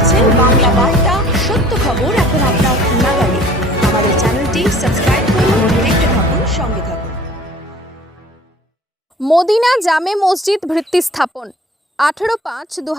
দেখছেন বাংলা বার্তা, সত্য খবর এখন আপনার নাগালে। আমাদের চ্যানেলটি সাবস্ক্রাইব করুন, দেখতে থাকুন, সঙ্গে থাকুন। মদিনা জামে মসজিদ ভিত্তি স্থাপন আঠেরো পাঁচ দু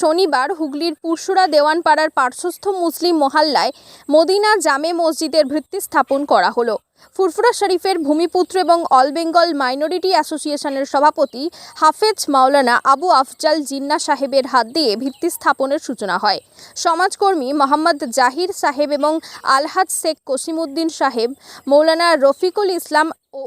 শনিবার হুগলির পুরসুরা দেওয়ানপাড়ার পার্শ্বস্থ মুসলিম মহল্লায় মদিনা জামে মসজিদের ভিত্তি স্থাপন করা হলো। ফুরফুরা শরীফের ভূমিপুত্র এবং অল বেঙ্গল মাইনরিটি অ্যাসোসিয়েশনের সভাপতি হাফেজ মাওলানা আবু আফজাল জিন্না সাহেবের হাত দিয়ে ভিত্তি স্থাপনের সূচনা হয়। সমাজকর্মী মোহাম্মদ জাহির সাহেব এবং আলহাজ শেখ কসিমউদ্দিন সাহেব, মৌলানা রফিকুল ইসলাম ও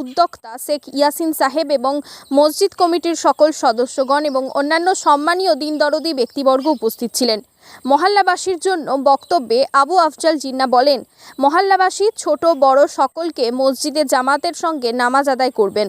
উদ্যোক্তা শেখ ইয়াসিন সাহেব এবং মসজিদ কমিটির সকল সদস্যগণ এবং অন্যান্য সম্মানীয় দিনদরদি ব্যক্তিবর্গ উপস্থিত ছিলেন। মহল্লাবাসীর জন্য বক্তব্যে আবু আফজাল জিন্না বলেন, মহল্লাবাসী ছোট, বড় সকলকে মসজিদে জামাতের সঙ্গে নামাজ আদায় করবেন।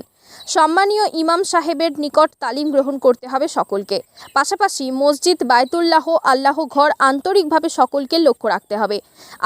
সম্মানীয় ইমাম সাহেবের নিকট তালিম গ্রহণ করতে হবে সকলকে। পাশাপাশি মসজিদ বায়তুল্লাহ আল্লাহ ঘর আন্তরিকভাবে সকলকে লক্ষ্য রাখতে হবে।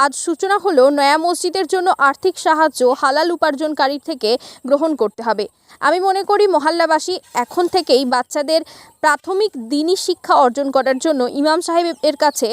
আজ সূচনা হলো নয়া মসজিদের জন্য আর্থিক সাহায্য হালাল উপার্জনকারীর থেকে গ্রহণ করতে হবে। আমি মনে করি মহল্লাবাসী এখন থেকেই বাচ্চাদের প্রাথমিক দিনী শিক্ষা অর্জন করার জন্য ইমাম সাহেবের কাছে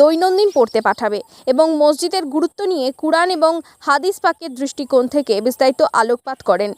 দৈনন্দিন পড়তে পাঠাবে এবং মসজিদের গুরুত্ব নিয়ে কুরআন এবং হাদিস পাকের দৃষ্টিকোণ থেকে বিস্তারিত আলোকপাত করেন।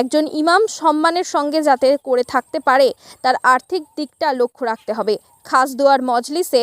একজন ইমাম সম্মানের সঙ্গে যাতে করে থাকতে পারে, তার আর্থিক দিকটা লক্ষ্য রাখতে হবে। খাস দোয়ার মজলিসে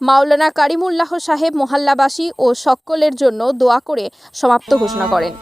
মাওলানা কারিমুল্লাহ সাহেব মহাল্লাবাসী ও সকলের জন্য দোয়া করে সমাপ্ত ঘোষণা করেন।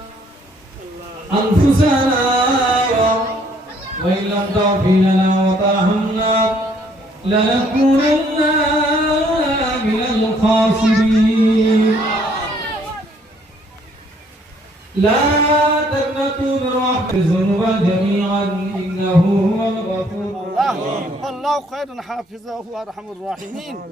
الذنوب جميعا إنه هو الغفور الرحيم الله خير حافظه هو ارحم الراحمين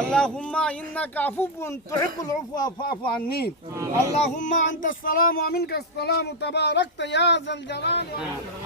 اللهم انك عفو تحب العفو فاعف عني اللهم انت السلام ومنك السلام تباركت يا ذا الجلال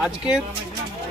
আজকে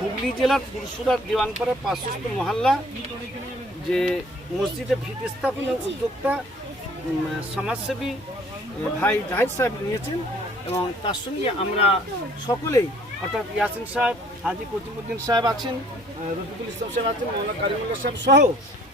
হুগলি জেলার পুরসুরার দিওয়ানপাড়ার পার্শ্বস্থ মহল্লা যে মসজিদে ভিত্তি স্থাপনের উদ্যোক্তা উম, সমাজসেবী এ, ভাই জাহিদ সাহেব নিয়েছেন এবং তার সঙ্গে আমরা সকলেই অর্থাৎ ইয়াসিন সাহেব, হাজি কতিমুদ্দিন সাহেব আছেন রফিকুল ইসলাম সাহেব আছেন, মৌলানা কারিমুল্লাহ সাহেব সহ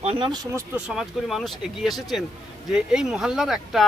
অন্যান্য সমস্ত সমাজকর্মী মানুষ এগিয়ে এসেছেন যে এই মহল্লার একটা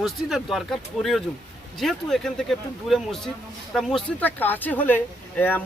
মসজিদের দরকার প্রয়োজন। যেহেতু এখান থেকে একটু দূরে মসজিদ, তা মসজিদটা কাছে হলে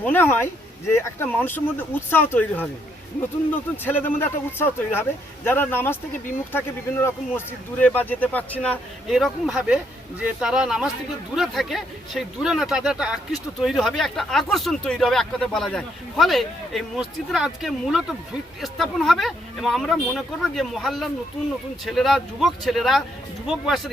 মনে হয় যে একটা মানুষের মধ্যে উৎসাহ তৈরি হবে। নতুন নতুন ছেলেদের মধ্যে একটা উৎসাহ তৈরি হবে। যারা নামাজ থেকে বিমুখ থাকে, বিভিন্ন রকম মসজিদ দূরে বা যেতে পারছি না, এরকমভাবে যে তারা নামাজ থেকে দূরে থাকে, সেই দূরে না তাদের একটা আকৃষ্ট তৈরি হবে, একটা আকর্ষণ তৈরি হবে এক কথা বলা যায়। ফলে এই মসজিদের আজকে মূলত ভিত্তি স্থাপন হবে এবং আমরা মনে করব যে মহল্লার নতুন নতুন ছেলেরা, যুবক ছেলেরা, যুবক বয়সের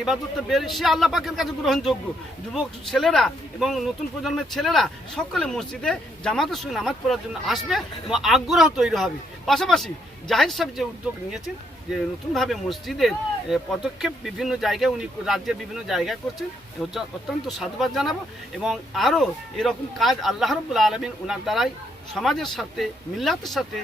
ইবাদতটা বেশি আল্লাহ পাকের কাছে গ্রহণযোগ্য। যুবক ছেলেরা এবং নতুন প্রজন্মের ছেলেরা সকলে মসজিদে জামাতের সঙ্গে নামাজ পড়ার জন্য আসবে এবং আগ্রহ তৈরি হবে। পাশাপাশি জাহির সাহেব যে উদ্যোগ নিয়েছেন যে নতুনভাবে মসজিদের এ, পদক্ষেপ বিভিন্ন জায়গায় উনি রাজ্যের বিভিন্ন জায়গায় করছেন অত্য- অত্যন্ত সাধুবাদ জানাবো এবং আরও এরকম কাজ আল্লাহ রব্বুল আলমিন ওনার দ্বারাই সমাজের সাথে মিল্লাতের সাথে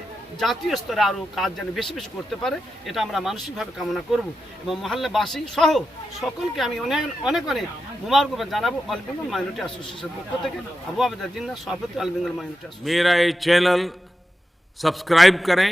জাতীয় স্তরে আরও কাজ যেন বেশি বেশি করতে পারে এটা আমরা মানসিকভাবে কামনা করব এবং মহল্লাবাসী সহ সকলকে আমি অনেক অনেক অনেক মুবারকবাদ জানাবো অল বেঙ্গল মাইনরিটি অ্যাসোসিয়েশনের পক্ষ থেকে আবু আবেদা জিন্না সভাপতি অল বেঙ্গল মাইনরিটি অ্যাসোসিয়েশন मेरा ये चैनल सब्सक्राइब करें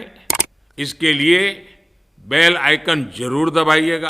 इसके लिए बेल आइकन ज़रूर दबाइएगा।